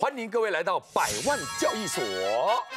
欢迎各位来到百万交易所。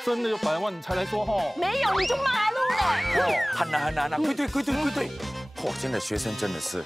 真的有百万才来说哈，没有你就马路了。哦，很难很难啊！归队归队归队。嚯，现在学生真的是。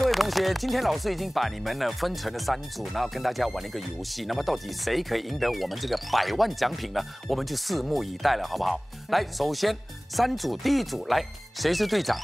各位同学，今天老师已经把你们呢分成了三组，然后跟大家玩了一个游戏。那么到底谁可以赢得我们这个百万奖品呢？我们就拭目以待了，好不好？来，首先三组，第一组来，谁是队长？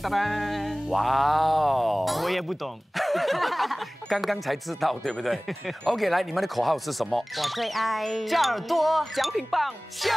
拜拜。哇哦，我也不懂，刚刚才知道，对不对？OK，来，你们的口号是什么？我最爱加耳朵奖品棒秀，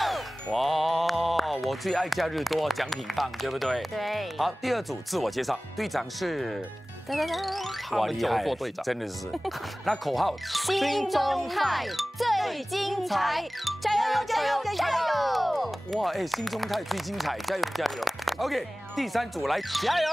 哇，我最爱加日多奖品棒，对不对？对，好，第二组自我介绍，队长是哒哒哒，他们叫我做队长。真的是。那口号心中泰最精彩，加油加油加油！哇，哎，新中泰最精彩，加油加油！OK，第三组来加油，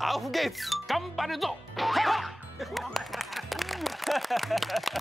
阿福 Gates 干巴的做，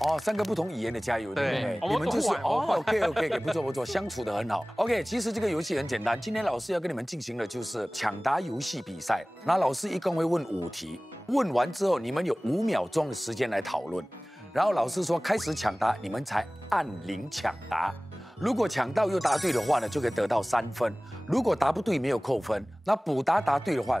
哦，三个不同语言的加油，对不对对？你们就是哦，OK OK OK，不错不错，相处的很好。OK，其实这个游戏很简单，今天老师要跟你们进行的就是抢答游戏比赛。那老师一共会问五题，问完之后你们有五秒钟的时间来讨论，然后老师说开始抢答，你们才按铃抢答。如果抢到又答对的话呢，就可以得到三分；如果答不对没有扣分，那补答答对的话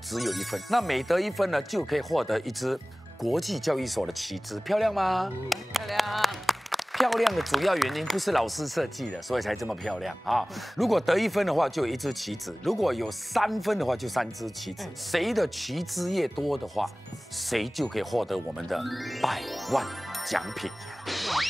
只有一分。那每得一分呢，就可以获得一支国际交易所的旗帜，漂亮吗？漂亮。漂亮的主要原因不是老师设计的，所以才这么漂亮啊！如果得一分的话，就有一只棋子；如果有三分的话，就三只棋子。谁的棋子越多的话，谁就可以获得我们的百万奖品。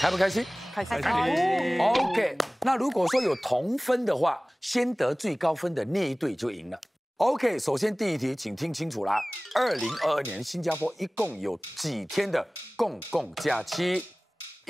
开不开心？开心，开心 OK，那如果说有同分的话，先得最高分的那一队就赢了。OK，首先第一题，请听清楚啦。二零二二年新加坡一共有几天的公共假期？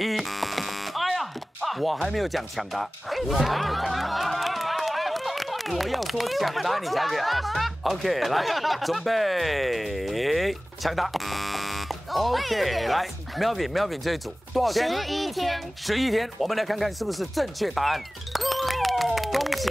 一，哎呀，我还没有讲抢答，我还没有讲抢答，我要说抢答你才可以按。OK，来，准备抢答。OK，来，Melvin Melvin 这一组多少天？十一天，十一天，我们来看看是不是正确答案。恭喜，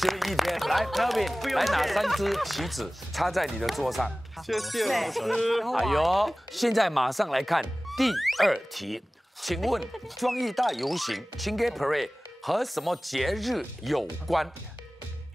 十一天。来，Melvin，来拿三支棋子插在你的桌上。谢谢老师。哎呦，现在马上来看第二题，请问 庄艺大游行 Chinge Parade 和什么节日有关？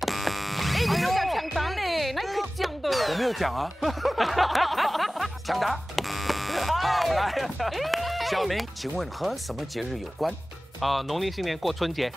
哎，你没有讲抢答嘞，那你可以讲的。我没有讲啊。抢答。好，来，小明，请问和什么节日有关？啊，农历新年过春节，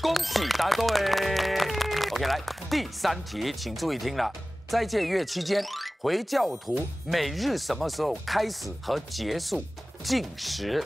恭喜答对。OK，来第三题，请注意听了。在戒月期间，回教徒每日什么时候开始和结束进食，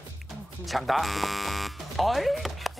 抢答。哎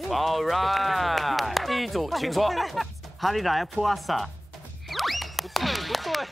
，All right，第一组，请说。哈利来普阿萨。不对，不对，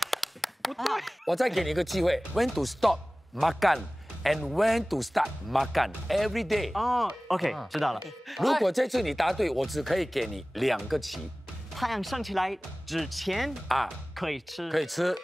不对。我再给你一个机会，When to stop m a g a n and when to start m a g a n every day。哦，OK，知道了。如果这次你答对，我只可以给你两个棋。太阳升起来之前啊，可以吃，可以吃。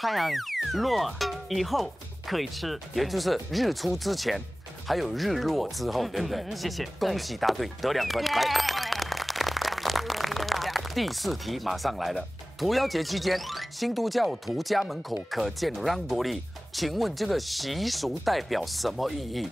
太阳落以后可以吃。也就是日出之前，还有日落之后，对不对？谢谢。恭喜答对，得两分。来，第四题马上来了。屠妖节期间，新都教徒家门口可见 Rangoli，请问这个习俗代表什么意义？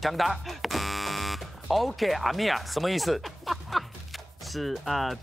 抢答。OK，阿米亚什么意思？是呃，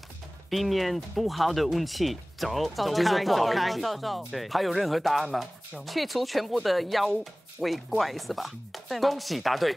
避免不好的运气走走就是开不好的走开运气。走走，对，还有任何答案吗？去除全部的妖鬼怪是吧？对？恭喜答对。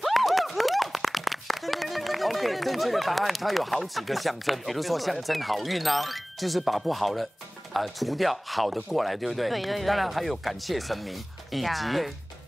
OK，正确的答案它有好几个象征，比如说象征好运啊，就是把不好的啊、除掉，好的过来，对不对？对对对当然还有感谢神明以及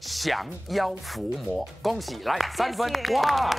降妖伏魔。恭喜，来三分，哇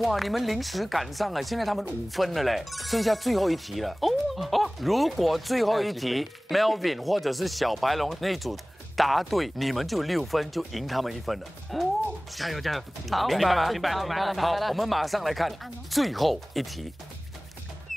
哇，你们临时赶上了，现在他们五分了嘞，剩下最后一题了。哦哦，如果最后一题 Melvin 或者是小白龙那一组答对，你们就六分，就赢他们一分了。哦加油加油！好明白吗？明白明白明白。好，我们马上来看最后一题。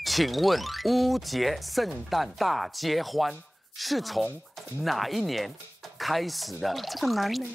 请问乌节圣诞大街欢是从哪一年开始的？这个难呢。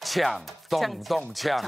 抢，动动抢，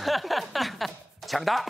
抢答。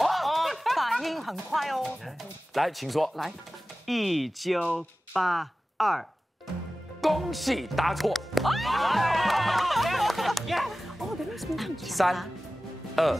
哦反应很快哦。来，请说。来，一九八二，恭喜答错。三、二、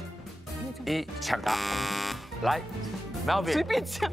一，抢答。来，Melvin，随便讲，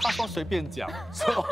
他说随便讲，说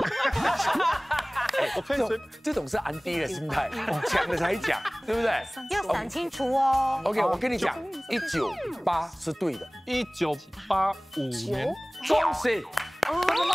我可 以随这种是安迪的心态，讲了才讲，对不对要想清楚哦。？OK，我跟你讲，一九八是对的，一九八五年，恭喜。真的吗？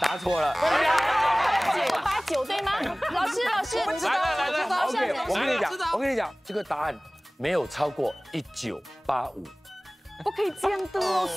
答错了。九八九对吗？老师，老师，我知道，来来来我知道 OK，我跟你讲，我跟你讲，这个答案没有超过一九八五。不可以这样的，老师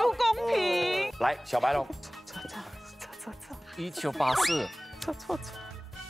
不公平。来，小白龙，错错错错错一九八四，错错错，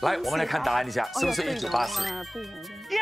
来，我们来看答案一下，是不是一九八四？对。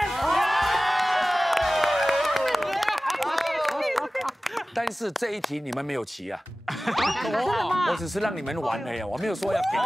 但是这一题你们没有齐啊，哦我只是让你们玩而已，我没有说要给。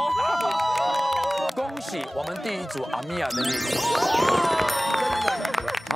恭喜我们第一组阿米娅的那组。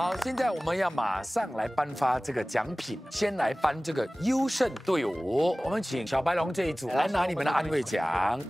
好，现在我们要马上来颁发这个奖品，先来颁这个优胜队伍。我们请小白龙这一组来拿你们的安慰奖，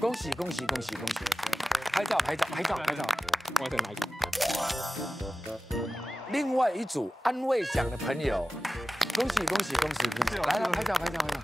恭喜恭喜恭喜恭喜！拍照拍照拍照拍照。我的哪一个？另外一组安慰奖的朋友，恭喜恭喜恭喜恭喜！来了，拍照拍照拍照。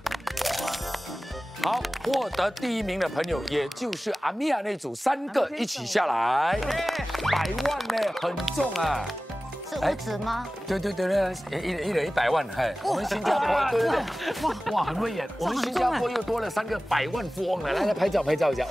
好，获得第一名的朋友，也就是阿米娅那组，三个一起下来，百万呢，很重啊！是五指吗？对对对对，一一一人一百万，嘿，我们新加坡对对对，哇哇很会演，我们新加坡又多了三个百万富翁了，来来拍照拍照一下，哇！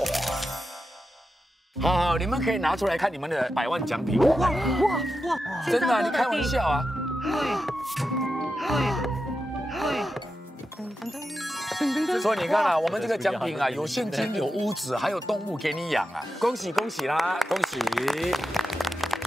好好，你们可以拿出来看你们的百万奖品。哇哇哇！真的啊，你开玩笑啊？所以你看啊，我们这个奖品啊，有现金、有屋子，还有动物给你养啊！恭喜恭喜啦，恭喜！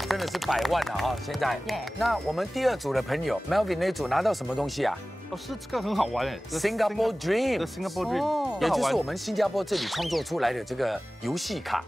真的是百万了哈！现在 Yeah，那我们第二组的朋友 Melvin 那组拿到什么东西啊哦，是这个很好玩哎？Singapore Dream，Singapore Dream，也就是我们新加坡这里创作出来的这个游戏卡。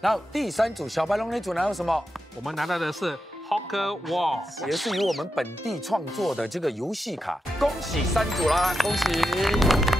然后第三组小白龙那组拿到什么？我们拿到的是 Hawker Wall，也是由我们本地创作的这个游戏卡。恭喜三组啦，恭喜！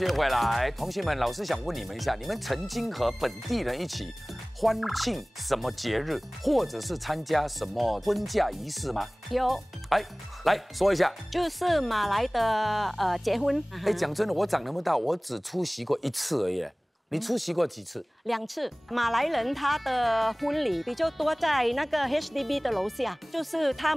迎各位同学回来，同学们，老师想问你们一下，你们曾经和本地人一起欢庆什么节日，或者是参加什么婚嫁仪式吗？有，哎，来说一下。就是马来的呃结婚，哎，讲真的，我长那么大，我只出席过一次而已。你出席过几次？两次。马来人他的婚礼比较多在那个 HDB 的楼下，就是他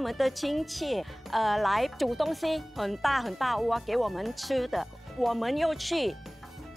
们的亲戚呃来煮东西，很大很大锅给我们吃的，我们又去，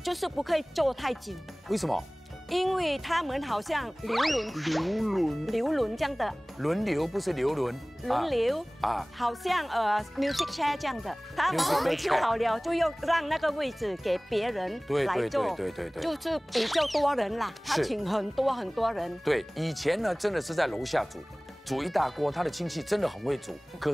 就是不可以坐太久。为什么？因为他们好像流轮、流轮流轮这样的轮流不是流轮轮流，啊，好像呃 music chair 这样的。他 Music 我们吃好了，就要让那个位置给别人对对来坐。对对对对。就是比较多人啦，他请很多很多人。对，以前呢真的是在楼下煮，煮一大锅，他的亲戚真的很会煮。可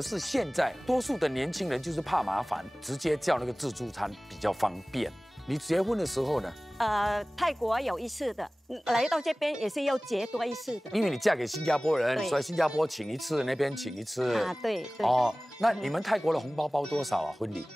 是现在多数的年轻人就是怕麻烦，直接叫那个自助餐比较方便。你结婚的时候呢，呃，泰国有一次的，嗯来到这边也是要结多一次的。因为你嫁给新加坡人，所以新加坡请一次，那边请一次。啊，对对，哦，那你们泰国的红包包多少啊？婚礼？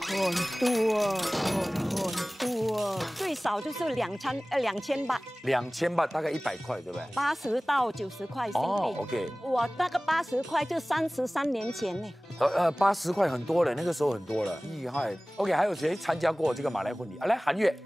很多很很多，最少就是两千呃两千八，两千八，大概一百块，对不对？八十到九十块新哦币。，OK，我那个八十块就三十三年前呢。呃呃，八十块很多了，那个时候很多了，厉害。OK，还有谁参加过这个马来婚礼？啊，来，韩月，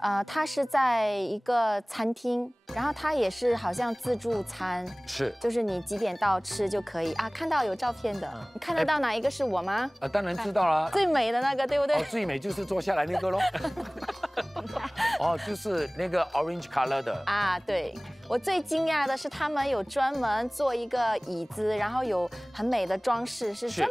呃，他是在一个餐厅，然后他也是好像自助餐，是就是你几点到吃就可以啊。看到有照片的，嗯你看得到哪一个是我吗？啊，当然知道啦。最美的那个，对不对哦，？最美就是坐下来那个喽。哦，就是那个 orange color 的。啊，对我最惊讶的是，他们有专门做一个椅子，然后有很美的装饰，是是专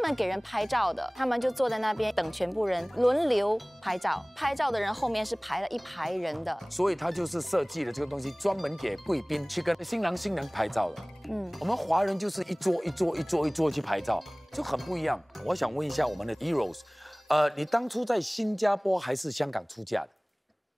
门给人拍照的。他们就坐在那边等全部人轮流拍照，拍照的人后面是排了一排人的。所以他就是设计了这个东西，专门给贵宾去跟新郎新娘拍照的。嗯，我们华人就是一桌一桌一桌一桌去拍照，就很不一样。我想问一下我们的 Eros，呃，你当初在新加坡还是香港出嫁的？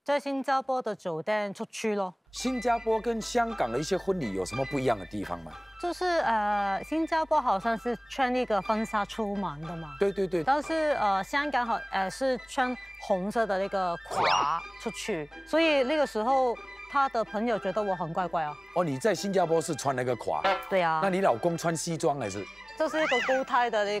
在新加坡的酒店出去咯，新加坡跟香港的一些婚礼有什么不一样的地方吗？就是呃，新加坡好像是穿那个婚纱出门的嘛，对对对，但是呃，香港好呃是穿红色的那个褂出去，所以那个时候他的朋友觉得我很怪怪哦。哦，你在新加坡是穿那个褂，对啊那，你老公穿西装还是？就是一个固态的那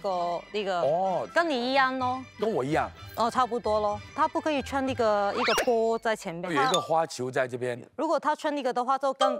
个那个，哦，跟你一样咯，跟我一样，哦，差不多咯。他不可以穿那个一个波在前面，有一个花球在这边，如果他穿那个的话，就更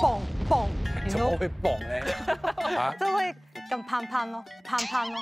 蹦蹦，你怎么会蹦呢？啊，就会更胖胖咯，胖胖咯。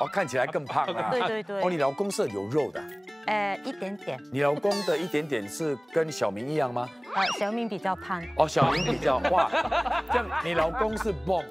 哦，看起来更胖啊。对对对哦，你老公是有肉的，呃，一点点，你老公的一点点是跟小明一样吗？呃，小明比较胖。哦，小明比较哇，这样你老公是蹦，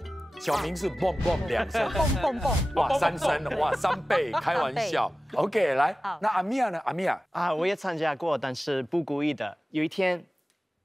小明是蹦蹦两声，蹦蹦蹦，哇，三声，哇，三倍，开玩笑。OK，来，那阿米娅呢？阿米娅啊，我也参加过，但是不故意的。有一天，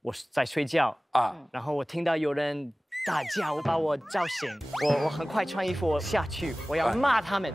我在睡觉，啊，然后我听到有人大叫，我把我叫醒，我我很快穿衣服我下去，我要骂他们。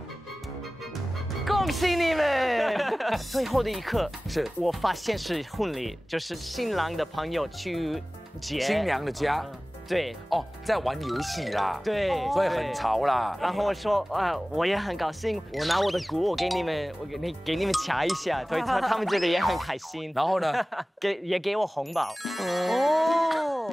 恭喜你们！最后的一刻，是。我发现是婚礼，就是新郎的朋友去接新，娘的家。嗯对哦，在玩游戏啦，，对，所以很。潮啦。然后我说啊，我也很高兴，我拿我的鼓，我给你们，我给你给你们掐一下，所以他他们觉得也很开心，然后呢，给也给我红包。哦，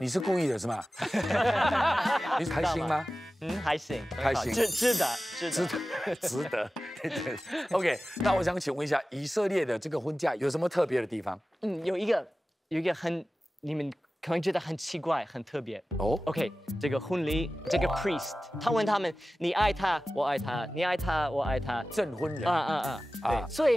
你是故意的是吗？你开心吗？嗯，还行，开心值值得，值值得。得，值得。对对。OK，那我想请问一下，以色列的这个婚嫁有什么特别的地方？嗯，有一个有一个很你们可能觉得很奇怪、很特别。哦，OK，这个婚礼，这个 priest，他问他们：你爱他，我爱他；你爱他，我爱他。证婚人啊啊啊！啊对，最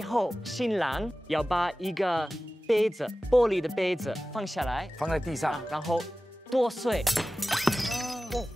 后新郎要把一个杯子，玻璃的杯子放下来，放在地上啊，，然后剁碎。哦，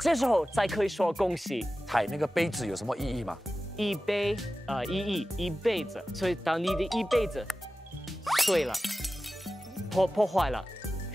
这时候才可以说恭喜。踩那个杯子有什么意义吗？一杯呃一亿一辈子，所以当你的一辈子碎了，破破坏了。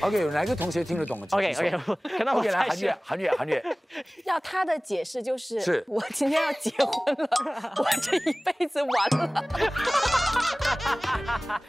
OK，有哪个同学听得懂的？OK OK，可能我是韩月，韩月，韩月，要他的解释就是，是我今天要结婚了，我这一辈子完了。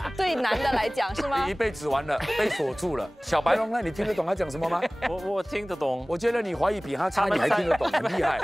对男的来讲是吗你一？辈子完了，被锁住了。小白龙呢？你听得懂他讲什么吗？我我听得懂。我觉得你华语比他差，你还听得懂，很厉害。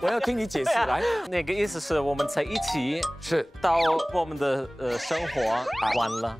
我要听你解释，来，那个意思是我们在一起是到我们的呃生活完了，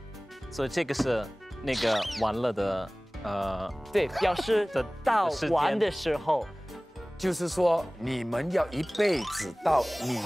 所以这个是那个完了的呃对，表示的到完的时候，就是说你们要一辈子到你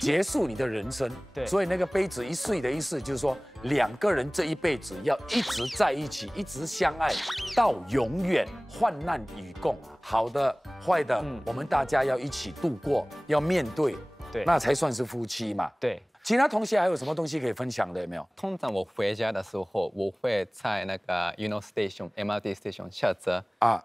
结束你的人生。对。所以那个杯子一碎的意思就是说，两个人这一辈子要一直在一起，一直相爱到永远，患难与共，好的、坏的，嗯。我们大家要一起度过，要面对，对。那才算是夫妻嘛。对，其他同学还有什么东西可以分享的？有没有？通常我回家的时候，我会在那个 you know station MRT station 下车啊啊，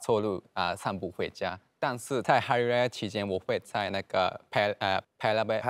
走路啊散步回家。但是在 Hari Raya 期间，我会在那个 Paya 呃 Paya Lebar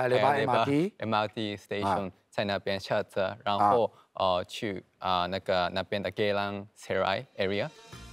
MRT station 在那边下车，然后呃去啊那个那边的 Geylang Serai area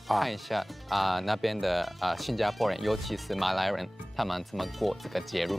啊看一下啊那边的啊新加坡人，尤其是马来人，他们怎么过这个节日。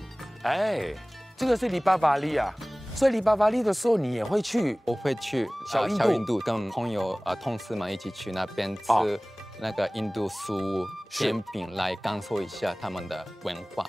哎，这个是黎巴巴利啊，所以黎巴巴利的时候你也会去？我会去小印度？呃小印度跟朋友啊、呃同事们一起去那边吃哦那个印度食物是。甜饼，来感受一下他们的文化。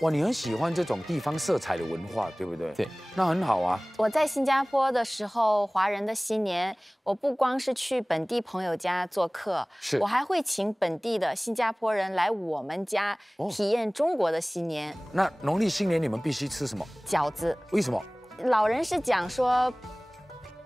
哇，你很喜欢这种地方色彩的文化，对不对？对，那很好啊。我在新加坡的时候，华人的新年，我不光是去本地朋友家做客，是我还会请本地的新加坡人来我们家哦体验中国的新年那农历新年你们必须吃什么？饺子。为什么？老人是讲说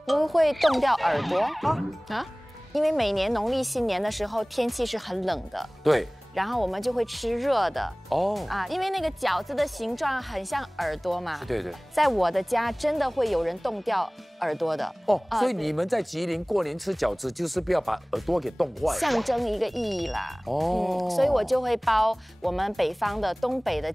不会冻掉耳朵啊啊，因为每年农历新年的时候天气是很冷的，对，然后我们就会吃热的。哦，啊，因为那个饺子的形状很像耳朵嘛。对对。在我的家真的会有人冻掉耳朵的。哦，啊所以你们在吉林过年吃饺子，就是不要把耳朵给冻坏。象征一个意义啦。哦。所以我就会包我们北方的东北的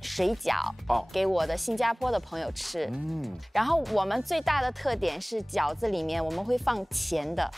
水饺哦。给我的新加坡的朋友吃。嗯，然后我们最大的特点是饺子里面我们会放钱的，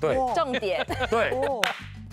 对。重点。对，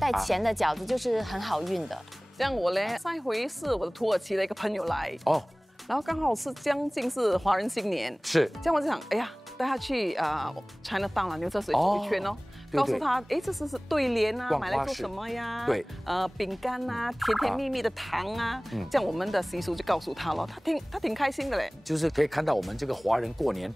带钱的饺子就是很好运的。这样我呢，上一回是我的土耳其的一个朋友来，哦，然后刚好是将近是华人新年，是。这样我就想，哎呀，带他去啊 China Town 啦，牛车水走一圈哦。对对。告诉他，哎，这是是对联啊，买来做什么呀？对，呃，饼干啊，甜甜蜜蜜的糖啊，嗯。这样我们的习俗就告诉他了，他挺他挺开心的嘞。就是可以看到我们这个华人过年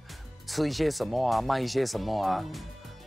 吃一些什么啊，卖一些什么啊。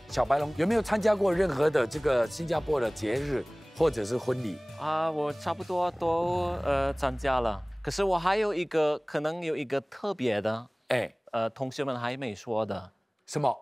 小白龙有没有参加过任何的这个新加坡的节日或者是婚礼？啊，我差不多都呃参加了，可是我还有一个可能有一个特别的，哎，呃，同学们还没说的，什么？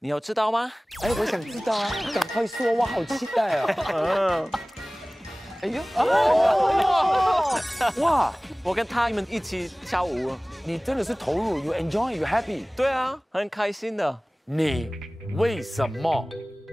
你有知道吗？哎，我想知道啊，赶快说，我好期待哦。哎呦，哦，哇，我跟他们一起跳舞，你真的是投入，you enjoy, you happy。对啊，很开心的。你为什么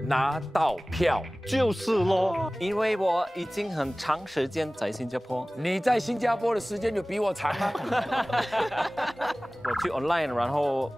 拿到票？就是咯，因为我已经很长时间在新加坡，你在新加坡的时间就比我长吗？我去 online，然后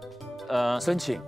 呃，申请，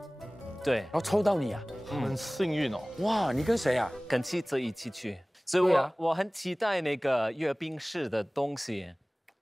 对，然后抽到你啊！很幸运哦，哇，你跟谁啊？跟妻子一起去，所以我、啊我很期待那个阅兵式的东西，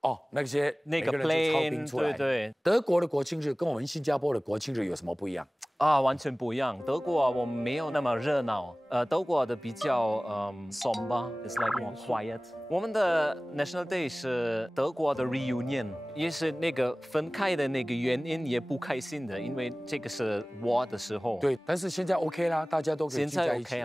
哦，那些那个 plane，兵出来。对对。德国的国庆日跟我们新加坡的国庆日有什么不一样？啊，完全不一样。德国我们没有那么热闹，呃，德国的比较嗯 somber，it's like more quiet。我们的 National Day 是德国的 reunion，也是那个分开的那个原因也不开心的，因为这个是我的时候。，对，但是现在 OK 啦，大家都可以聚在一起。OK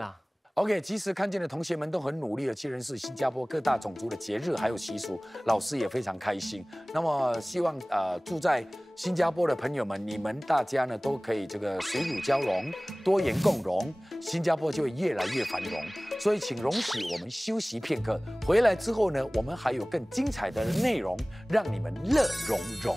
啦。OK，其实看见的同学们都很努力的去认识新加坡各大种族的节日还有习俗，老师也非常开心。那么希望呃住在新加坡的朋友们，你们大家呢都可以这个水乳交融，多元共融，新加坡就会越来越繁荣。所以请容许我们休息片刻，回来之后呢，我们还有更精彩的内容让你们乐融融。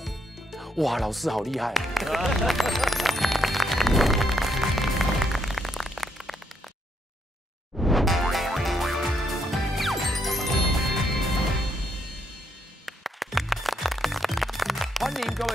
哇，老师好厉害！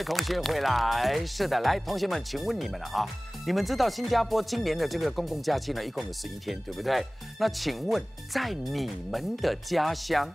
同学回来。是的，来，同学们，请问你们了啊？你们知道新加坡今年的这个公共假期呢，一共有十一天，对不对？那请问，在你们的家乡，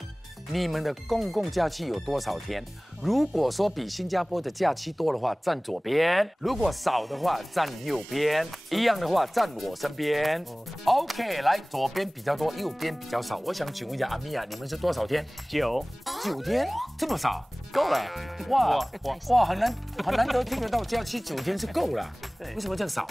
你们的公共假期有多少天？如果说比新加坡的假期多的话，站左边；如果少的话，站右边；一样的话，站我身边。OK，来，左边比较多，右边比较少。我想请问一下阿米娅，你们是多少天？九，九天，这么少，够了。哇哇哇，很难很难得听得到假期九天是够了。对为什么这样少？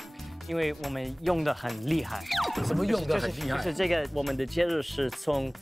因为我们用的很厉害。什么用的很厉害就是？这个我们的节日是从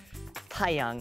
太阳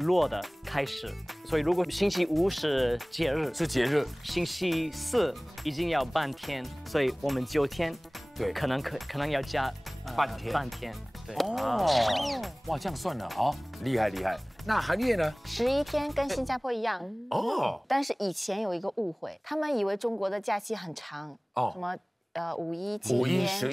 落的开始，所以如果星期五是节日，是节日，星期四已经要半天，所以我们九天对。可能可可能要加、呃半天。半天，对。哦，哇，这样算了哦，厉害厉害。那韩月呢？十一天跟新加坡一样，哦。但是以前有一个误会，他们以为中国的假期很长哦，什哦，么呃五一、七天、十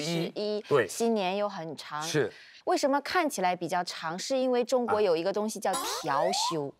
一一，对。新年又很长。是为什么看起来比较长？是因为中国啊有一个东西叫调休，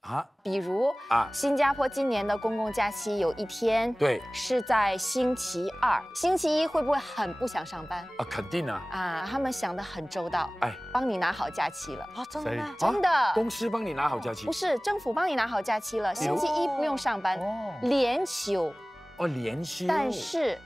啊比如啊，新加坡今年的公共假期有一天对是在星期二，星期一会不会很不想上班啊，肯定啊，啊？他们想得很周到，哎，帮你拿好假期了，啊，真的吗？真的。公司帮你拿好假期不。是政府帮你拿好假期了，星期一不用上班，哦连休。哦，连休。但是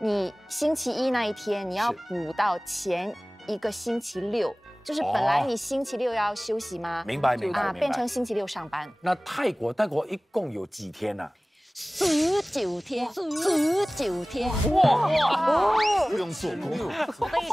你星期一那一天你要是补到前一个星期六，就是本来哦你星期六要休息吗？明白明白啊，变成星期六上班。那泰国泰国一共有几天呢？十九天，十九天，哇哇不用做工，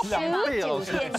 十九天。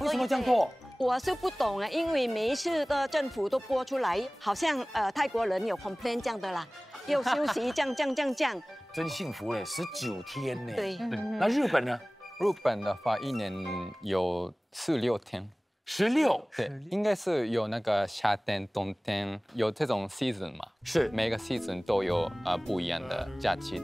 为什么这样做？我是不懂啊，因为每一次的政府都播出来，好像呃泰国人有 complain 这样的啦，要休息这样这样这样这样。真幸福嘞，十九天呢。。对，那日本呢？日本的话，一年有四六天，十六？对，应该是有那个夏天、冬天有这种 season 嘛？是。每个 season 都有呃不一样的假期。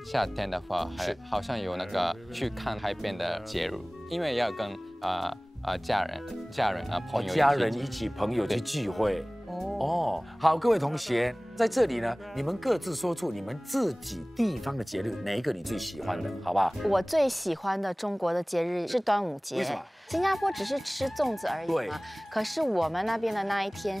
夏天的话，还好像有那个去看海边的节日，因为要跟啊啊家人、家人啊朋友一起。家人一起朋友去聚会。哦，好，各位同学在这里呢，你们各自说出你们自己地方的节日，哪一个你最喜欢的，好不好？我最喜欢的中国的节日是端午节。为什么？新加坡只是吃粽子而已对嘛，可是我们那边的那一天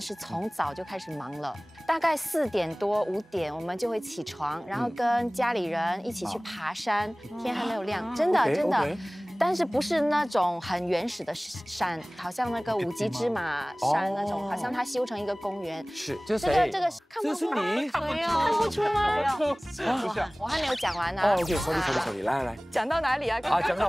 是从早就开始忙了，大概四点多五点我们就会起床，然后跟家里人一起去爬山，天还没有亮，真的真的。但是不是那种很原始的山，好像那个五级芝麻山那种，哦好像它修成一个公园。是，就是这个？这个看不这是出来，你。看不出吗？哇我还没有讲完呢。哦，OK，sorry sorry sorry，来来来，讲到哪里啊？啊，讲到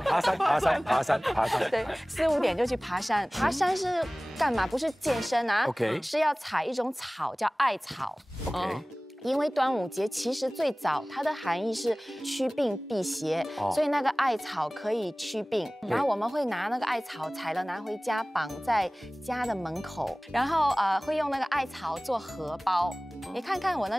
爬山，爬山，爬山，爬山。对，四五点就去爬山。爬山是干嘛？不是健身啊 OK 是要采一种草叫艾草。OK，因为端午节其实最早它的含义是驱病辟邪，哦所以那个艾草可以驱病。然后我们会拿那个艾草采了拿回家绑在家的门口，然后呃会用那个艾草做荷包。你看看我那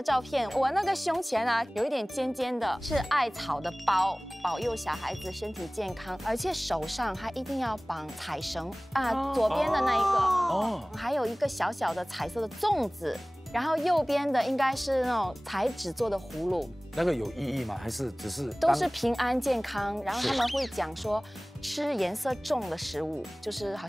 照片，我那个胸前啊有一点尖尖的，是艾草的包，保佑小孩子身体健康。而且手上还一定要绑彩绳啊，左边的那一个。哦，还有一个小小的彩色的粽子，然后右边的应该是那种彩纸做的葫芦，那个有意义吗？还是只是都是平安健康。然后他们会讲说，吃颜色重的食物，就是好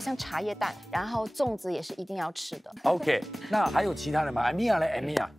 像茶叶蛋，然后粽子也是一定要吃的。OK？那还有其他的吗？艾米亚嘞，艾米亚。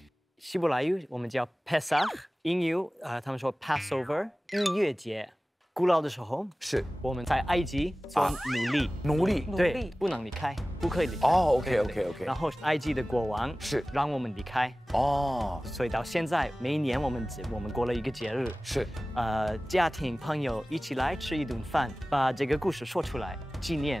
希伯来语我们叫 Pesach，英语呃他们说 Passover，逾越节。古老的时候，是。我们在埃及做啊奴隶，奴隶。对，不能离开，不可以离开。哦，OK OK OK。然后埃及的国王是。让我们离开，哦，所以到现在每一年我们我们过了一个节日，是。呃，家庭朋友一起来吃一顿饭，把这个故事说出来，纪念，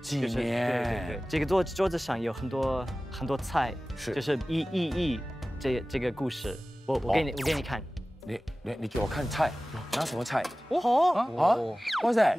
纪就是念对对对，这个桌桌子上有很多很多菜，是。就是一一一这这个故事，我我给你、我给你看，你你你给我看菜，拿什么菜？哦，啊啊！哇塞！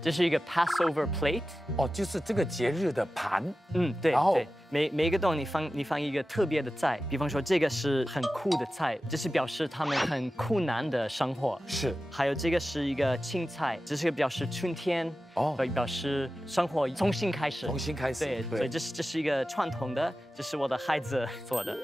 这是一个 Passover plate，哦，就是这个节日的盘。嗯，对，然后对，每每一个洞你放你放一个特别的菜，比方说这个是很酷的菜，这是表示他们很酷难的生活。是还有这个是一个青菜，这是表示春天，哦哦，表示生活重新开始。重新开始。对，所以这是这是一个传统的，这是我的孩子做的，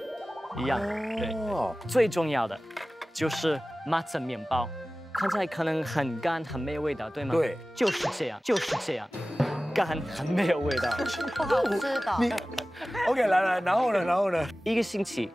一样。对，哦，最重要的就是马子面包，看起来可能很干，很没有味道，对吗？对，就是这样，就是这样，干很没有味道。不好吃的。OK，来来，然后呢，然后呢？一个星期，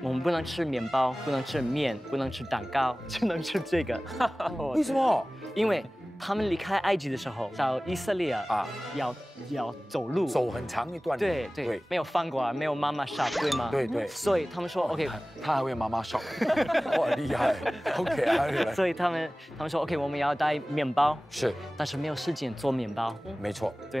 我们不能吃面包，不能吃面，不能吃蛋糕，只能吃这个。为什么？因为他们离开埃及的时候，到以色列啊啊，要要走路，走很长一段路。对对，没有饭馆，没有妈妈烧，对吗？对对所以他们说 OK，他还会妈妈烧，哇，厉害。OK，所以他们他们说 OK，我们要带面包，是但是没有时间做面包，没错。对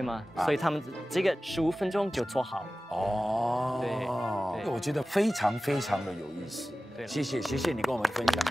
吗？啊所以他们这个十五分钟就做好。哦，对对我觉得非常非常的有意思。对了谢谢谢谢你跟我们分享。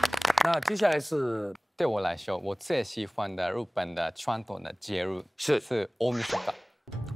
那接下来是对我来说，我最喜欢的日本的传统的节日是是大晦日。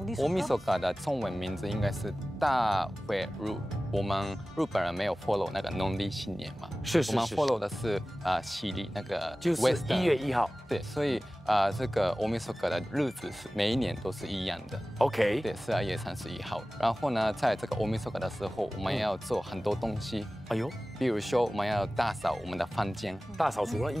大晦日的中文名字应该是大晦日。我们日本人没有 follow 那个农历新年嘛，是是是是是 follow 的是啊西历那个就是一月一号。对，所以啊、这个大晦日的日子是每一年都是一样的。OK，对，是二月三十一号。然后呢，在这个大晦日的时候，我们要做很多东西，哎呦，比如说我们要大扫我们的房间，大扫除了一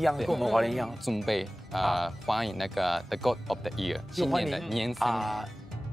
样，跟我们华人一样。准备啊、欢迎那个 The God of the Year 今年的年生。啊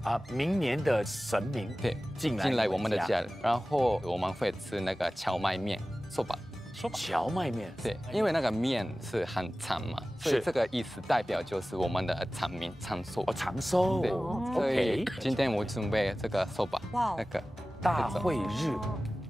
啊，明年的神明对，进来进来我们的家，然后我们会吃那个荞麦面，soba。荞麦面。对，因为那个面是很长嘛，所以这个意思代表就是我们的长命长寿哦，。长寿。对，所以今天我准备这个 soba，哇哦那个大会日。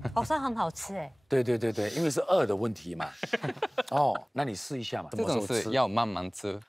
好像很好吃哎。对对对对，因为是饿的问题嘛。哦，那你试一下嘛。这种是要慢慢吃。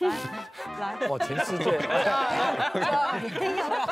来，哇，全世界，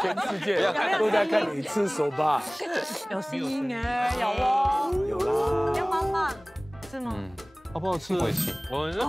全世界都在看你吃手吧。有声音哎，有哦，有啦。要慢慢，是吗？嗯，好不好吃？我是哦，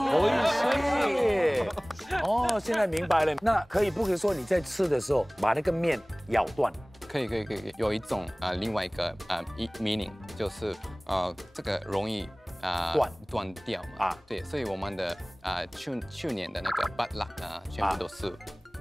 哦，哦，现在明白了。那可以不可以说你在吃的时候把那个面咬断？可以可以可以，有一种啊、另外一个啊一 meaning 就是呃这个容易啊、断。断掉嘛。啊。啊，对，所以我们的啊、去去年的那个 bad luck 啊，全部都是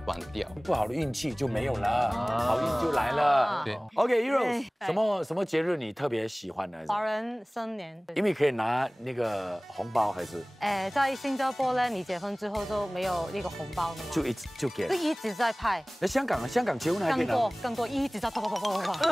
断掉。不好的运气就没有了，好运就来了。对，OK，Eros，什么什么节日你特别喜欢呢？华人新年。因为可以拿那个红包，还是哎，在新加坡呢，你结婚之后都没有那个红包的吗？就一直就给就？一直在派，那香港啊？香港结婚还更多更多，一直在啪啪啪啪啪啪。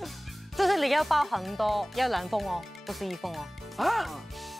就是你要包很多，要蓝封哦，不是一封哦。啊？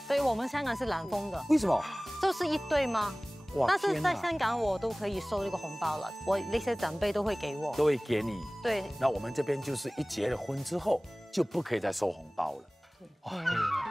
对，我们香港是蓝封的，为什么？就是一对吗？哇但是在香港我都可以收这个红包了，我那些长辈都会给我。都会给你。对，那我们这边就是一结了婚之后就不可以再收红包了。哇，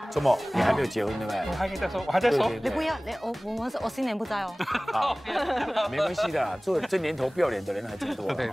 周末你还没有结婚对不对？我还可以再说，我还在说。对对对你不要，你我我们我新年不在哦。好，没关系的，做这年头不要脸的人还真多。对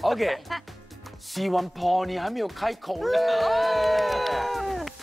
OK，希望婆你还没有开口嘞。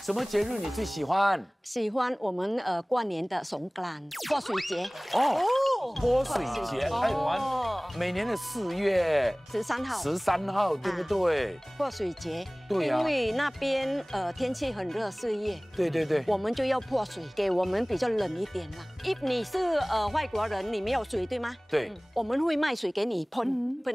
什么节日你最喜欢？喜欢我们呃过年的松干泼水节，哦，泼水节，哎，哦，每年的四月十三号十三号，对不对？泼水节。对呀因为那边呃天气很热，四月。对对对。我们就要泼水，给我们比较冷一点啦。一你是呃外国人，你没有水对吗？对，我们会卖水给你喷喷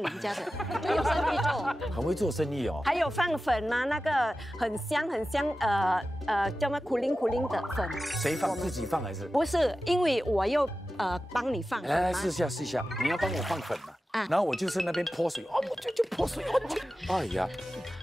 人家的，就有生意做。很会做生意哦。还有放粉吗？那个很香很香，呃呃叫什么苦灵苦灵的粉？谁放？自己放还是？不是，因为我要呃帮你放来来试一下试一下，你要帮我放粉嘛？啊然后我就是那边泼水，哦，我就就泼水，哦，就哎呀，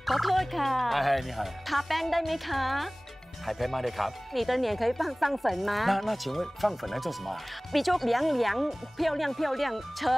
ขอโทษค่ะ 哎嗨，你好，ทาแป้งได้ไหมคะ 海培妈的卡。你的脸可以放放粉吗？那那请问放粉来做什么啊？比较凉凉、漂亮漂亮，整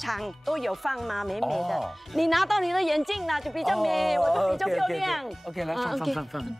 场都有放吗？美美的。哦你拿到你的眼镜了，就比较美，我就比较漂亮。 OK，来啊放放 OK 放放。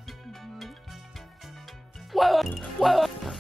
喂喂喂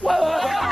喂喂！好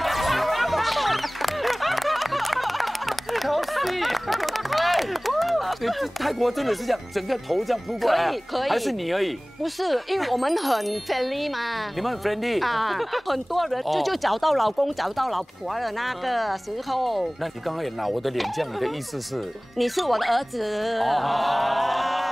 泰国真的是这样，整个头这样扑过来啊，可以可以还是你而已？不是，因为我们很 friendly 嘛。你们很 friendly 啊，很多人哦就就找到老公、找到老婆的那个时候，那你刚刚也拿我的脸这样，你的意思是？你是我的儿子。哦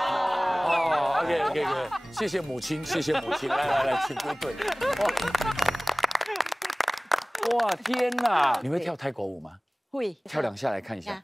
，OK OK OK，谢谢母亲，谢谢母亲，来来来，请归队。哇，哇天哪！你会跳泰国舞吗？会跳两下来看一下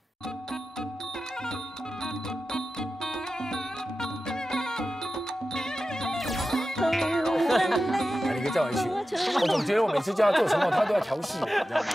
叫回去。我总觉得我每次叫他做什么，他都要调戏我，你知道吗？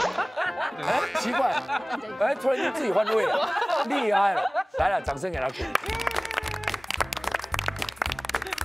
哎，奇怪，哎，突然间自己换位了，厉害了！来了，掌声给他鼓励。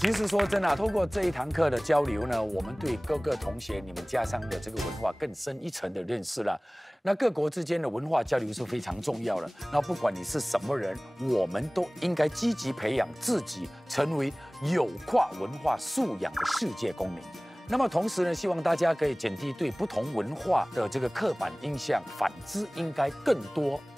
其实说真的、啊，通过这一堂课的交流呢，我们对各个同学你们家乡的这个文化更深一层的认识了。那各国之间的文化交流是非常重要的。那不管你是什么人，我们都应该积极培养自己，成为有跨文化素养的世界公民。那么同时呢，希望大家可以减低对不同文化的这个刻板印象，反之应该更多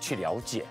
去了解，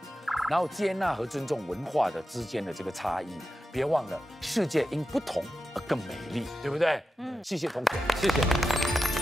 然后接纳和尊重文化的之间的这个差异。别忘了，世界因不同而更美丽，对不对？嗯，谢谢同学，谢谢。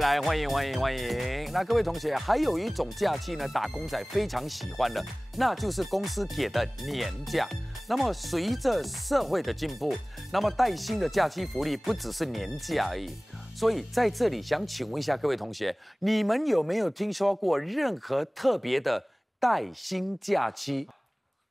来，欢迎欢迎欢迎。那各位同学，还有一种假期呢，打工仔非常喜欢的，那就是公司给的年假。那么随着社会的进步，那么带薪的假期福利不只是年假而已。所以在这里想请问一下各位同学，你们有没有听说过任何特别的带薪假期？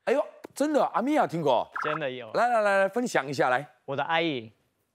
哎呦，真的，阿米娅听过？真的有。来来来来，分享一下来。我的阿姨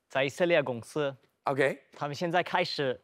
在以色列公司，OK，他们现在开始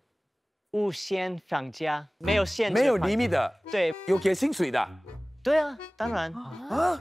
无限放假，没有限制，没有厘米的，对有给薪水的。对啊，当然。啊，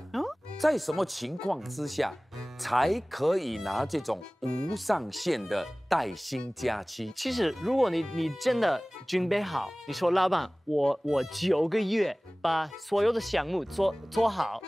在什么情况之下才可以拿这种无上限的带薪假期？其实，如果你你真的准备好，你说老板，我我九个月把所有的项目做做好，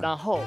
然后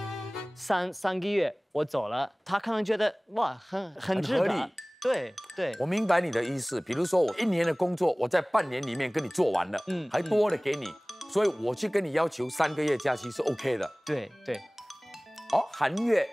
三三个月我走了，他可能觉得哇，很很值得很合理。对对，我明白你的意思，比如说我一年的工作，我在半年里面跟你做完了，嗯，嗯。还多了给你，所以我去跟你要求三个月假期是 OK 的。对对，哦，韩月。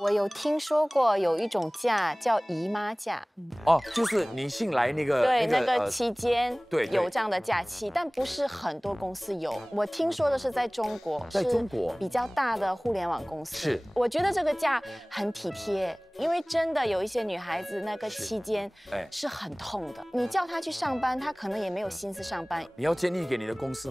我有听说过有一种假叫姨妈假，哦，就是你姓来那个对，那呃个期间对对。有这样的假期，但不是很多公司有。我听说的是在中国，在中国。比较大的互联网公司。是。我觉得这个假很体贴，因为真的有一些女孩子那个期间哎是很痛的，你叫她去上班，她可能也没有心思上班你要建议给你的公司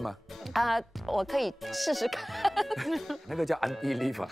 吗？啊、我可以试试看，那个叫安迪 leave 啊，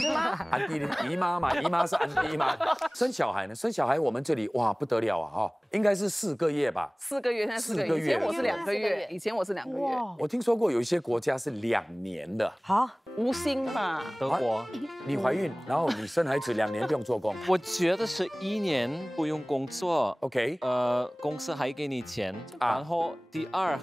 是吗？安迪 leave 姨妈嘛，姨妈是安迪妈。生小孩呢？生小孩我们这里哇不得了啊哈，应该是四个月吧。四个月，现在四个月，以四个月前我是两个月月，以前我是两个月，我听说过有一些国家是两年的，好，无薪吧？德国，你怀孕然后你生孩子两年不用做工 我觉得是一年不用工作，，OK 呃，公司还给你钱，啊然后第二、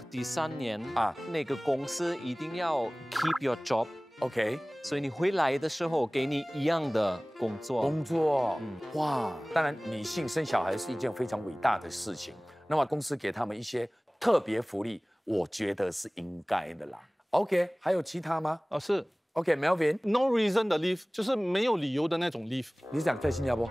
第三年啊啊，那个公司一定要 keep your job，OK 所以你回来的时候给你一样的工作。工作，嗯哇，当然女性生小孩是一件非常伟大的事情，那么公司给他们一些特别福利，我觉得是应该的啦。OK，还有其他吗哦，是？OK，Melvin，、no reason 的 leave，就是没有理由的那种 leave。你想在新加坡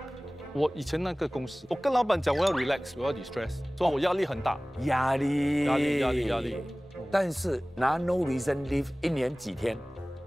我以前那个公司，我跟老板讲我要 relax，我要 distress，所以我压力很大。压力压力压力压力。但是拿 no reason leave 一年几天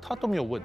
他都没有问，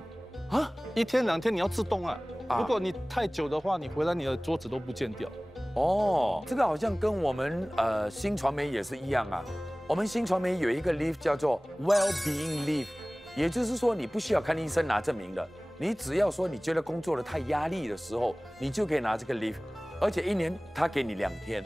啊？一天两天你要自动啊。啊如果你太久的话，你回来你的桌子都不见掉。哦，这个好像跟我们呃新传媒也是一样啊。我们新传媒有一个 leave 叫做 well-being leave，也就是说你不需要看医生拿证明的，你只要说你觉得工作的太压力的时候，你就可以拿这个 leave，而且一年他给你两天，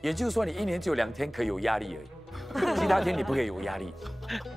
也就是说你一年只有两天可以有压力而已，其他天你不可以有压力。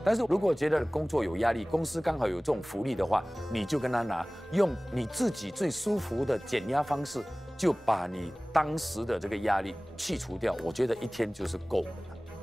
但是如果觉得工作有压力，公司刚好有这种福利的话，你就跟他拿，用你自己最舒服的减压方式，就把你当时的这个压力去除掉。我觉得一天就是够了。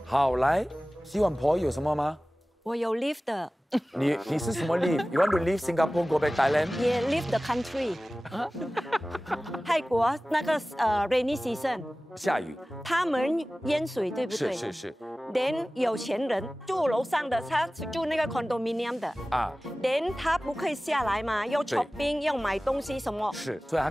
好，来，希望婆有什么吗？我有 lift 的，你你是什么 leave？You want to leave Singapore go back Thailand？也 leave the country。泰国那个呃 rainy season，下雨，他们淹水对不对？是是连有钱人住楼上的，他住那个 condominium 的，啊，连他不可以下来嘛，要对 shopping，要买东西什么，是，所以他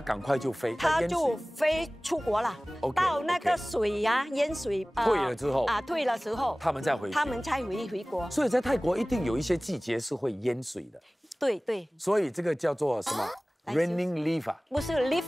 赶快就飞，他就飞出国了。到那个水呀、淹水呃退了之后啊，退了之后，他们再回。他们才回回国。所以在泰国一定有一些季节是会淹水的，对对，所以这个叫做什么来？Raining leave 啊不是 leave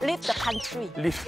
leave the country。，leave。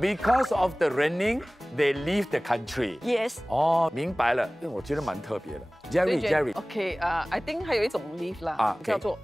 Because of the raining, they leave the country。Yes，哦，明白了，因为我觉得蛮特别的。jerry jerry ok 呃 i think 还有一种 leave 啦，啊叫做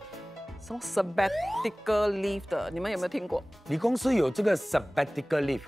什么 sabbatical leave 的，你们有没有听过？你公司有这个 sabbatical leave？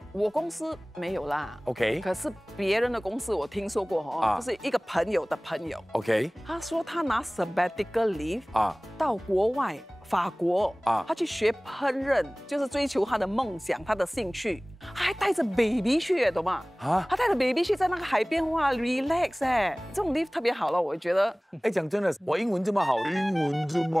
我公司没有啦。OK 可是别人的公司我听说过啊。哦，就是一个朋友的朋友，OK。他说他拿 sabbatical leave 啊，到国外法国啊。啊，他去学烹饪，就是追求他的梦想，他的兴趣，他还带着 baby 去，懂吗？啊？他带着 baby 去在那个海边哇 relax 哎，这种 leave 特别好了，我觉得。哎，讲真的，我英文这么好，英文这么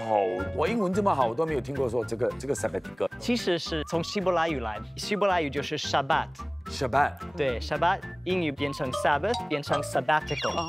好，我英文这么好，我都没有听过说这个这个 sabbatical 其实是从希伯来语来的，希伯来语就是 Shabbat，Shabbat。对，Shabbat 英语变成 Sabbath，变成 sabbatical。哦，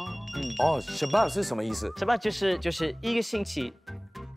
哦，Shabbat 是什么意思？Shabbat 就是就是一个星期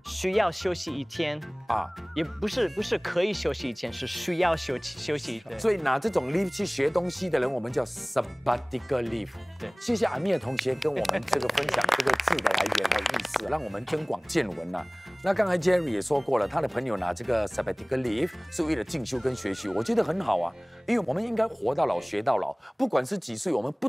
需要休息一天，啊？也不是不是可以休息一天，是需要休息休息。对所以拿这种 leave 去学东西的人，我们叫 sabbatical leave。对谢谢阿米尔同学跟我们这个分享这个字的来源和意思，让我们增广见闻呐、那刚才 Jerry 也说过了，他的朋友拿这个 sabbatical leave 是为了进修跟学习，我觉得很好啊，因为我们应该活到老学到老，不管是几岁，我们不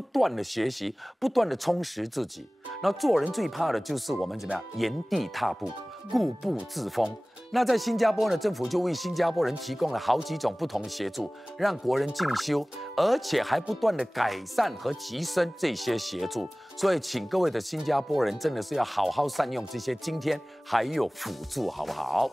断的学习，不断的充实自己。那做人最怕的就是我们怎么样原地踏步，固步自封。那在新加坡呢，政府就为新加坡人提供了好几种不同的协助，让国人进修，而且还不断的改善和提升这些协助。所以，请各位的新加坡人真的是要好好善用这些今天还有辅助，好不好？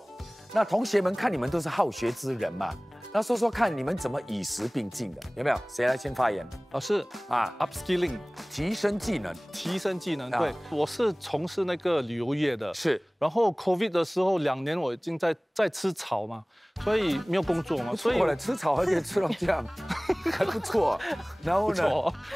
那同学们看你们都是好学之人嘛，那说说看你们怎么与时并进的，有没有？谁来先发言？老师啊？，upskilling。提升技能。提升技能。啊。对，我是从事那个旅游业的，是。然后 COVID 的时候，两年我已经在在吃草嘛，所以没有工作嘛，所以错了，吃草还可以吃到这样，还不错。然后呢？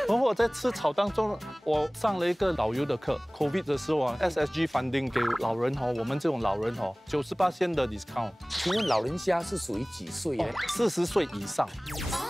然后我在吃草当中，我上了一个导游的课。COVID 的时候啊，SSG funding 给老人哦，我们这种老人哦，九十八线的 discount。请问老人家是属于几岁呢？四十岁以上。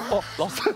哦，老师。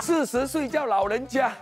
四十岁叫老人家，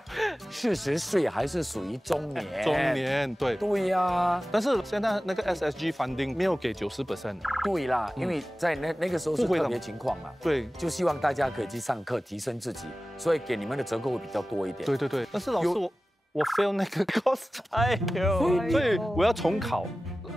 四十岁还是属于中年。中年，对。对呀。但是现在那个 SSG funding 没有给九十 percent。对啦，因为在那那个时候是特别情况嘛。对。就希望大家可以去上课，提升自己，所以给你们的折扣会比较多一点。对对对。但是老师我我 fail 那个 course，哎呦，所以我要重考。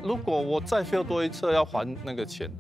如果我再 fail 多一次，要还那个钱。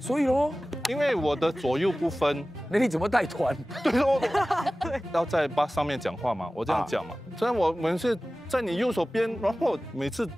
所以喽，因为我的左右不分，那你怎么带团？对哦，要在巴上面讲话嘛，我这样讲嘛。虽然我们是在你右手边，然后每次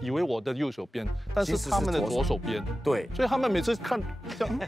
以为我的右手边，但是他们的左手边。对，所以他们每次看这样，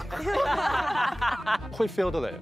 会 fail 的嘞，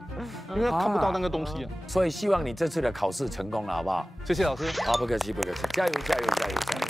因为看不到那个东西啊。所以希望你这次的考试成功了，好不好？谢谢老师。好，不客气，不客气，加油，加油，加油，加油！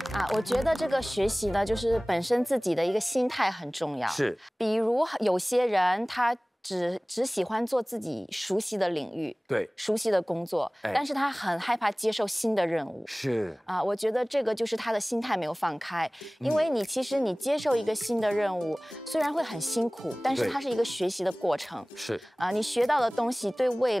啊，我觉得这个学习呢，就是本身自己的一个心态很重要。是，比如有些人他。只只喜欢做自己熟悉的领域，对，熟悉的工作，但是他很害怕接受新的任务。是啊，我觉得这个就是他的心态没有放开，因为你其实你接受一个新的任务，虽然会很辛苦，但是它是一个学习的过程。是啊，你学到的东西对未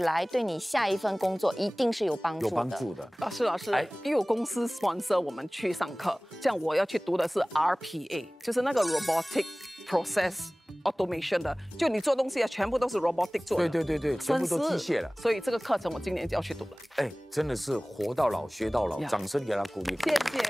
来对你下一份工作一定是有帮助的。有帮助的。老师，老师，因为有公司 sponsor 我们去上课，这样我要去读的是 RPA，就是那个 robotic process。Automation 的，就你做东西啊，全部都是 robotic 做的。对对对对，全部都机械了。所以这个课程我今年就要去读了。哎，真的是活到老学到老，掌声给他鼓励。谢谢。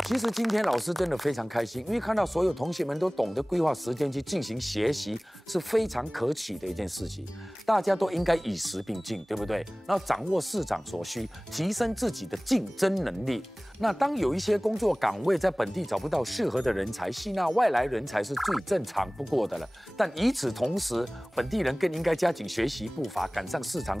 其实今天老师真的非常开心，因为看到所有同学们都懂得规划时间去进行学习，是非常可取的一件事情。大家都应该与时并进，对不对？然后掌握市场所需，提升自己的竞争能力。那当有一些工作岗位在本地找不到适合的人才，吸纳外来人才是最正常不过的了。但与此同时，本地人更应该加紧学习步伐，赶上市场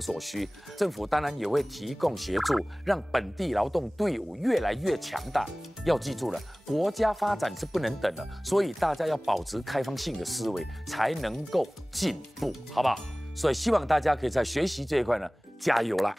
所需。政府当然也会提供协助，让本地劳动队伍越来越强大。要记住了，国家发展是不能等的，所以大家要保持开放性的思维，才能够进步，好不好？所以希望大家可以在学习这一块呢，加油啦！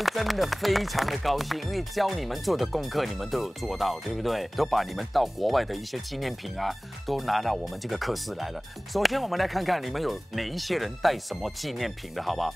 是真的非常的高兴，因为教你们做的功课，你们都有做到，对不对？都把你们到国外的一些纪念品啊，都拿到我们这个课室来了。首先，我们来看看你们有哪一些人带什么纪念品的，好不好？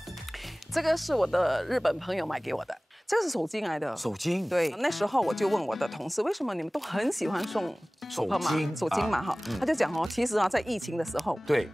这个是我的日本朋友买给我的，这是手巾来的。手巾。对，那时候我就问我的同事，为什么你们都很喜欢送手巾？手巾嘛，哈，他就讲哦，其实啊，在疫情的时候，对，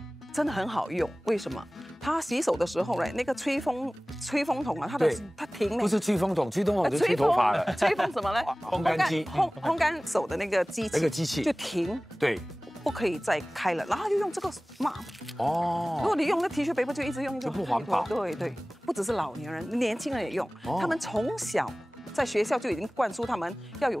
真的很好用。为什么？他洗手的时候嘞，那个吹风吹风筒啊，它的它停了不是吹风筒，吹风筒就吹头发了。吹风什么呢？烘干机，烘烘干手的那个机器，那个机器就停，对，不可以再开了。然后就用这个嘛，哦，如果你用那 T 恤背包就一直用就不环保。对对，不只是老年人，年轻人也用。他们从小在学校就已经灌输他们要有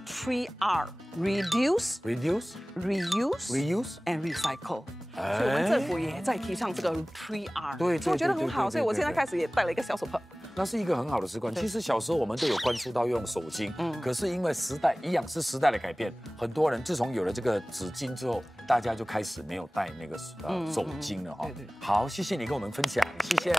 three R，reduce，reduce，reuse，reuse and recycle。所以我们政府也在提倡这个 Three R，对，所以我觉得很好，所以我现在开始也带了一个小手帕。那是一个很好的习惯。其实小时候我们都有关注到用手巾，嗯，可是因为时代一样是时代的改变，很多人自从有了这个纸巾之后，大家就开始没有带那个呃手巾了哈。好，谢谢你跟我们分享，谢谢。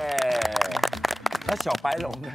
那小白龙呢？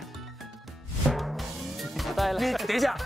不带了。你等一下，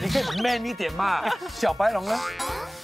你可以 man 一点嘛。小白龙呢？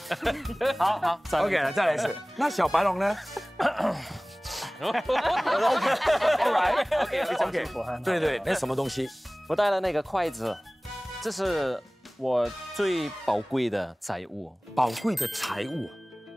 好好，OK 了，再来一次。那小白龙呢？OK，OK，OK，OK。对对，那什么东西？我带了那个筷子，这是我最宝贵的财物。宝贵的财物，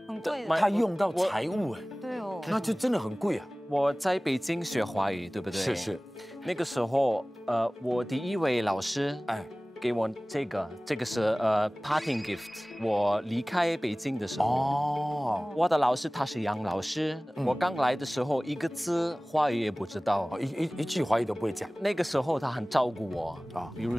很贵。他用到财物哎。对哦。那就真的很贵啊。我在北京学华语，对不对？是是。那个时候，呃，我第一位老师，哎。给我这个，这个是呃 parting gift。我离开北京的时候，哦，我的老师他是杨老师，我刚来的时候一个字华语也不知道哦，一一一句华语都不会讲。那个时候他很照顾我啊啊，比如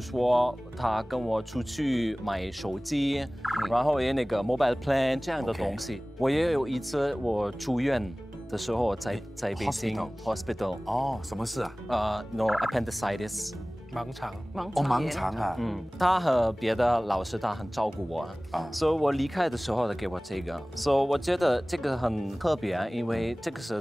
说他跟我出去买手机，然后也那个 mobile plan 这样的东西。我也有一次我住院的时候在在北京 hospital，哦，什么事啊？呃，no appendicitis。盲肠。盲哦，盲炎肠啊。嗯，他和别的老师他很照顾我啊啊，所以我离开的时候他给我这个，所以我觉得这个很特别，啊因为这个是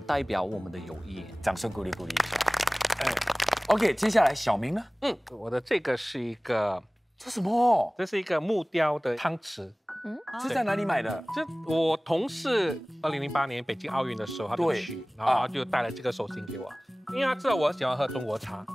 代表我们的友谊。掌声鼓励鼓励一下。哎，OK，接下来小明呢？嗯，我的这个是一个，这什么？这是一个木雕的汤匙。嗯是在哪里买的？这我同事二零零八年北京奥运的时候，他就去，然后就带了这个手信给我，因为他知道我喜欢喝中国茶。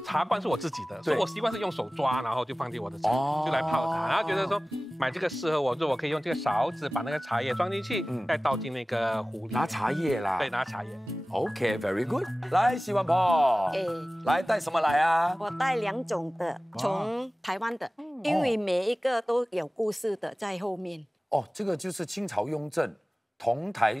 茶罐是我自己的，所以我习惯是用手抓，然后就放进我的茶，哦就来泡茶。然后觉得说买这个适合我，就我可以用这个勺子把那个茶叶装进去，嗯再倒进那个壶里。拿茶叶啦。对，拿茶叶。OK，very good。来，洗碗婆，哎，来带什么来啊？我带两种的，从台湾的，因为每一个都有故事的在后面。哦，这个就是清朝雍正同台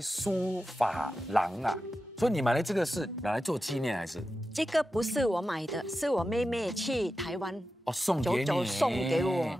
书法郎啊。所以你买的这个是拿来做纪念还是？这个不是我买的，是我妹妹去台湾哦，送给你。走走送给我，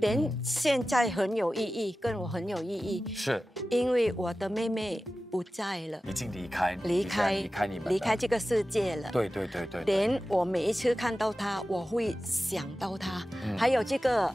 连现在很有意义，跟我很有意义，是，因为我的妹妹不在了，已经离开，离开离开你们了，离开这个世界了。对对对对。连我每一次看到她，我会想到她。嗯还有这个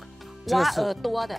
挖耳朵的，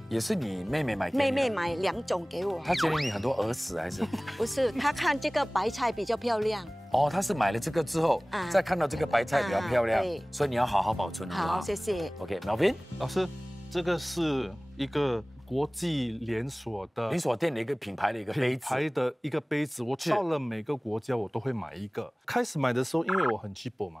也是你妹妹买给你妹妹，买两种给我。她觉得你很多耳屎还是？不是，她看这个白菜比较漂亮。哦，她是买了这个之后，啊再看到这个白菜比较漂亮啊，所以你要好好保存，好谢谢。？OK，苗斌，老师，这个是一个国际连锁的连锁店的一个品牌的一个杯品子，牌的一个杯子，我是到了每个国家我都会买一个。开始买的时候，因为我很 cheap 嘛，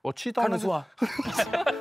我去到那个看得出啊。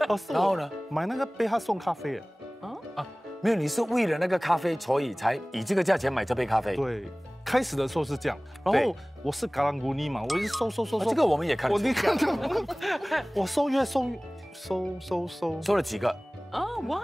然后呢？买那个杯他送咖啡，没有，你是为了那个咖啡，所以才以这个价钱买这杯咖啡。对，开始的时候是这样，然后我是格兰古尼嘛，我一直收收收收，哦这个我们也看我你看到，我收越收越收收收，收了几个？啊，哇，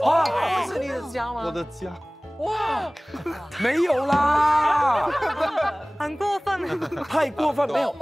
哇，是你的家吗？我的家 没有啦，很过分。太过分，没有。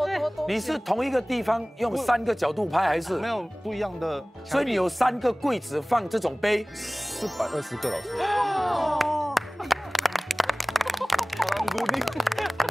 你是同一个地方用三个角度拍还是没？有不一样的，所以你有三个柜子放这种杯，四百二十个老师。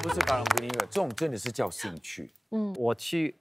不是当然不音乐，这种真的是叫兴趣。嗯我去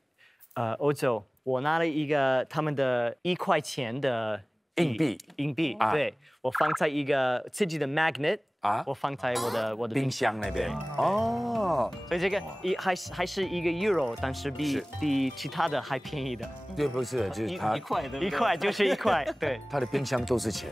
呃欧洲，我拿了一个他们的一块钱的硬币。硬币，啊。对我放在一个自己的 magnet 啊？我放在我的我的冰箱那边。哦，所以这个一还是还是一个 euro，但是比是。比其他的还便宜的，对，不是，就是它一块的一块就是一块，对。他的冰箱都是钱，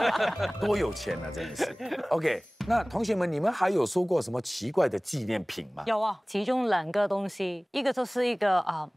多有钱啊，真的是。OK，那同学们，你们还有收过什么奇怪的纪念品吗？有啊，其中两个东西，一个就是一个啊、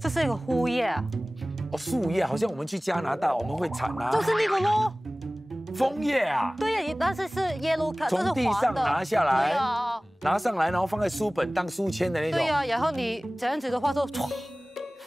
这是一个枯叶啊，哦，树叶，好像我们去加拿大我们会采拿就是那个咯。枫叶啊，对呀，但是是 yellow 是从地上。拿下来啊，拿上来，然后放在书本当书签的那种。对呀，然后你这样子的话就唰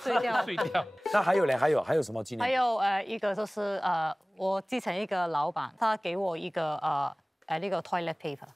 碎掉。碎掉。那还有嘞，还有还有什么纪念品？还有呃一个就是呃，我继承一个老板，他给我一个呃呃那个 toilet paper，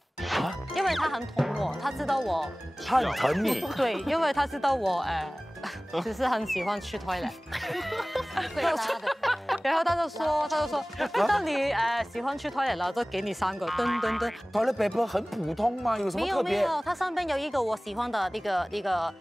啊因为他很疼我，他知道我他很疼你，对，因为他知道我呃，只是很喜欢去 toilet，的。然后他就说，他就说，我知道你呃喜欢去 toilet 了，就给你三个，噔噔噔。toilet paper 很普通吗？有什么没特别？有没有，它上边有一个我喜欢的那个那个，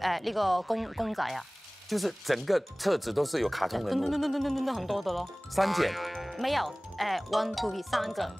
呃那个公公仔啊，就是整个册子都是有卡通噔人物，噔噔噔噔噔噔很多的咯。三减没有，哎，one two three 三个，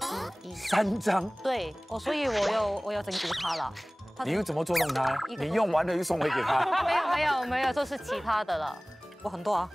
一一。三张，对，我所以我有我有整蛊它了。它你又怎么捉弄他？你用完了又送回给他。没有没有没有，这是其他的了。我很多啊，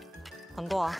很多啊，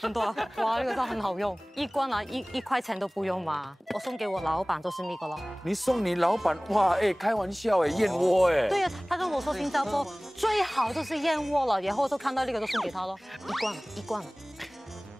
很多啊！哇，那个真很好用，一罐啊一一块钱都不用嘛。我送给我老板就是那个咯。你送你老板哇，哎，开玩笑哎，燕窝哎，对呀、他跟我说新加坡最好就是燕窝了，然后就看到那个就送给他咯，一罐一罐，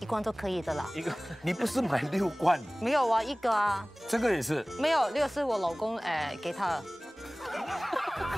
一罐都可以的啦。一个你不是买六罐，没有啊，一个啊，这个也是。没有，那个是我老公呃给他的。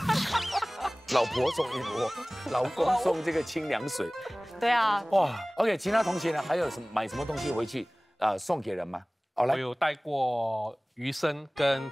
老婆送一锅，老公送这个清凉水。对啊，哇，OK，其他同学呢？还有什么买什么东西回去呃送给人吗？好来，我有带过鱼生跟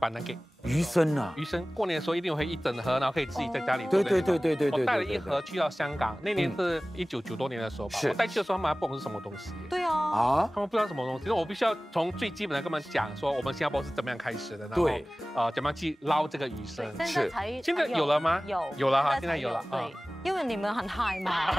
板蓝给。鱼生啊，鱼生，过年的时候一定会一整盒，然后可以自己在家里对对对对对对。我带了一盒去到香港，那年是一九九多年的时候吧。我带去的时候，他们还不懂是什么东西。对啊。啊？他们不知道什么东西，因为我必须要从最基本的跟他们讲说，我们新加坡是怎么样开始的，然后啊怎么样去捞这个鱼生。现在才现在有了吗？有有了哈，现在有了。对，因为你们很嗨嘛。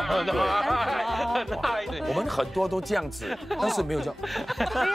我们很多都这样子，但是没有这样。没有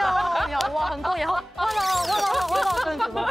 有啊，很多以后忘了忘了忘了这样子吗？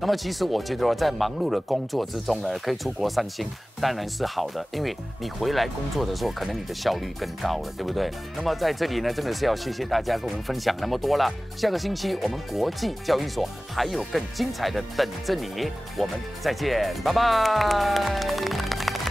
那么其实我觉得在忙碌的工作之中呢，可以出国散心，当然是好的，因为你回来工作的时候，可能你的效率更高了，对不对？那么在这里呢，真的是要谢谢大家跟我们分享那么多了。下个星期我们国际交易所还有更精彩的等着你，我们再见，拜拜。